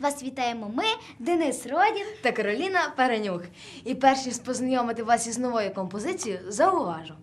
Вас вітаємо ми, Денис Родін. та Кароліна Перенюх. І перш ніж познайомити вас із новою композицією, зауважу,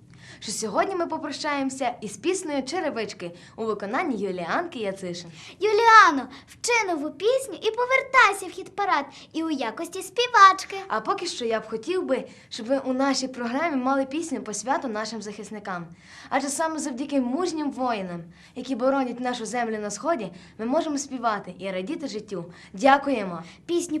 що сьогодні ми попрощаємося із піснею Черевички у виконанні Юліанки Яцишин. Юліано, вчи нову пісню і повертайся в хіт-парад і у якості співачки. А поки що я б хотів би, щоб ви у нашій програмі мали пісню по святу нашим захисникам. Адже саме завдяки мужнім воїнам, які боронять нашу землю на сході, ми можемо співати і радіти життю. Дякуємо! Пісню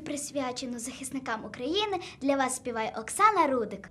присвячену захисникам України для вас співає Оксана Рудик.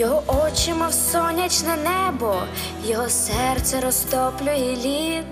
Його очі, мов сонячне небо, його серце розтоплює лід.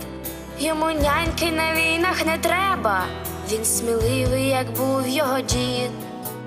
Йому няньки на війнах не треба. Він сміливий, як був його дід.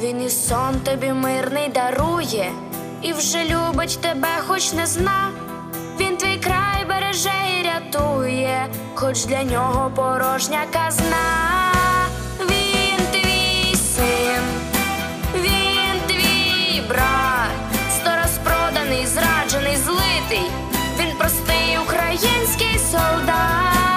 Він і сон тобі мирний дарує, і вже любить тебе, хоч не зна. Він твій край береже і рятує, хоч для нього порожня казна.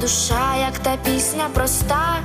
Душа, як та пісня проста,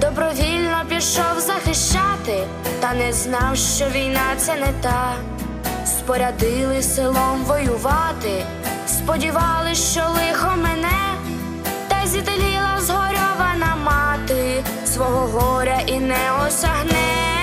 добровільно пішов захищати, та не знав, що війна це не та. Спорядили селом воювати, сподівались, що лихо мене, та зітеліла згорьована мати, свого горя і не осягне.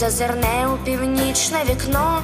Зазирне у північне вікно,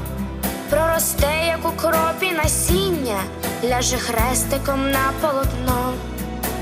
проросте, як у кропі насіння, ляже хрестиком на полотно,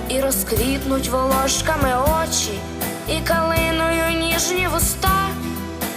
і розквітнуть волошками очі, і калиною ніжні вуста,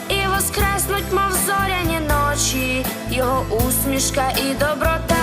і воскреснуть, мов зоряні ночі, його усмішка і доброта.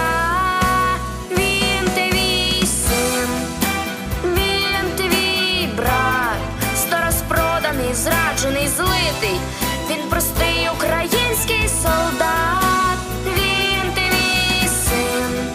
Зраджений, злитий. Він простий український солдат. Він твій син,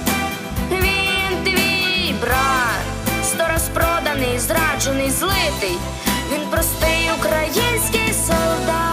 він твій брат, сто раз проданий, зраджений, злитий. Він простий український солдат.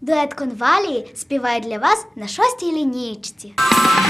Дует конвалії співає для вас на шостій лінійці.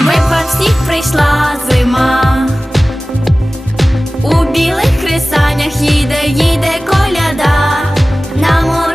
Ми вам всіх прийшла зима. У білих кресанях їде, їде коляда. На морозних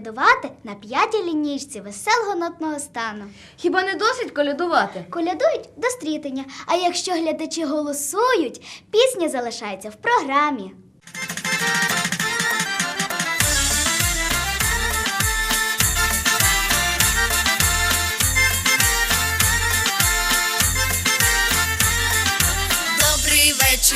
колядувати на п'ятій лінійці веселого нотного стану. Хіба не досить колядувати? Колядують до стрітення. А якщо глядачі голосують, пісня залишається в програмі.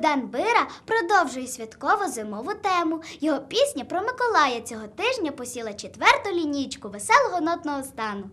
Богдан Бира продовжує святково зимову тему. Його пісня про Миколая цього тижня посіла четверту лінійку веселого нотного стану.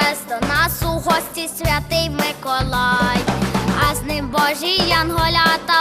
привез до нас у гості святий Миколай, а з ним божі янголята.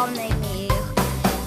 ніхто не міг,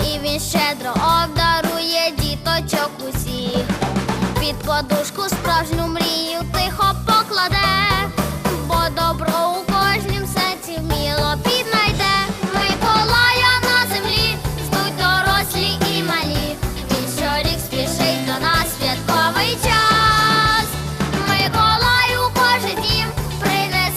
і він щедро обдарує діточок усіх, під подушку справжню мрію тихо покладе.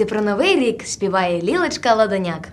пісні про новий рік співає Лілочка Ладоняк.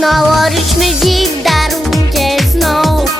Новорічний дід дарунки знов,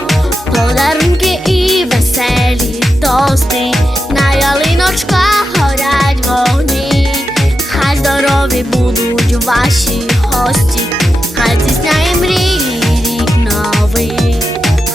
подарунки і веселі тости, на ялиночках горять вогні, хай здорові будуть ваші гості, хай здійсняє мрії рік новий,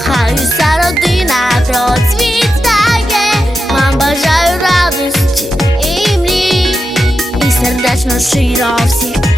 хай уся родина процвітає, вам бажаю радості і мрій, і сердечно щиро всіх.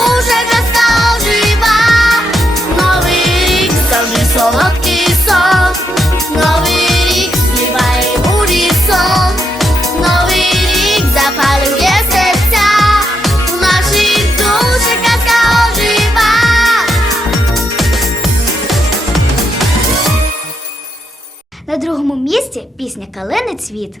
Цвіт.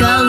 У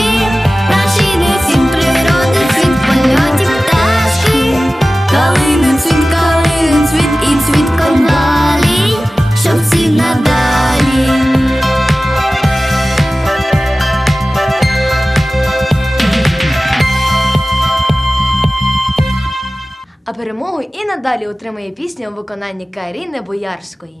перемогу і надалі отримає пісню у виконанні Каріни Боярської.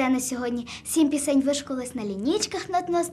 Все на сьогодні. Сім пісень вишколись на лінічках нотного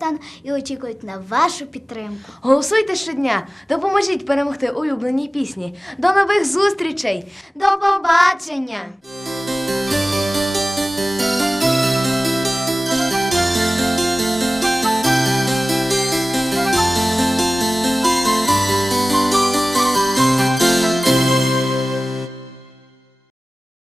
і очікують на вашу підтримку. Голосуйте щодня, допоможіть перемогти улюбленій пісні. До нових зустрічей! До побачення!